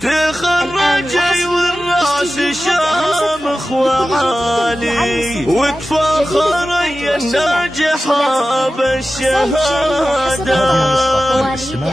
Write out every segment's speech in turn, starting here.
تخرجي والراس شامخ وعالي وتفاخري الناجحة بالشهادة.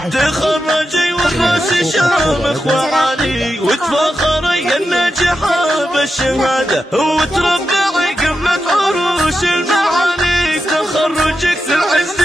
تخرجي والراس شامخ وعالي وتفاخري الناجحة بالشهادة. وتربعي قمة عروش المعالي. تخرجك للعز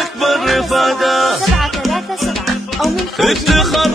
أكبر رفادة. تخرجي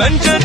Mình trên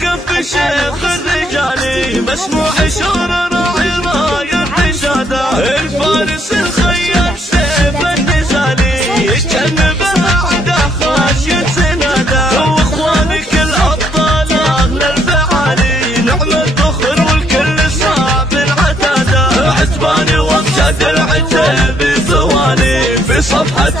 الشيخ الرجالي مسموع شور راعي راية الرشادة الفارس الخيام سيف النزالي يجنب أعداء خاشية سنادة واخوانك الأبطال أغلى الفعالي نعم الذخر والكل صعب العتادة. عتباني وامجاد العتب ثواني في صفحة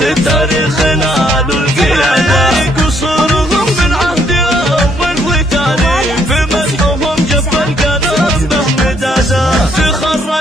التاريخ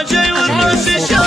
تخرجي والناس شامخ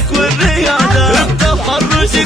عادتك والريادة.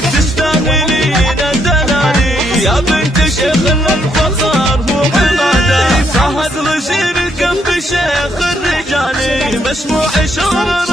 تستاهلين الدلالي. يا بنت شيخ الفخر هو عبادة فهد وزير الكف شيخ الرجالي. مسموع شور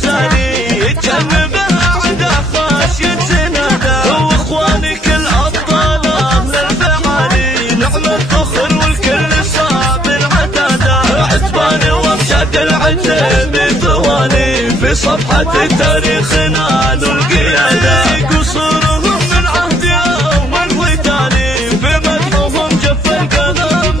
وامجاد العتب ثواني في صفحة التاريخ نالوا القيادة قصورهم من عهد أول وتاني في مدحهم جف القلم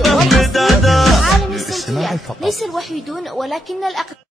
السيفية ليس الوحيدون ولكن الأقدم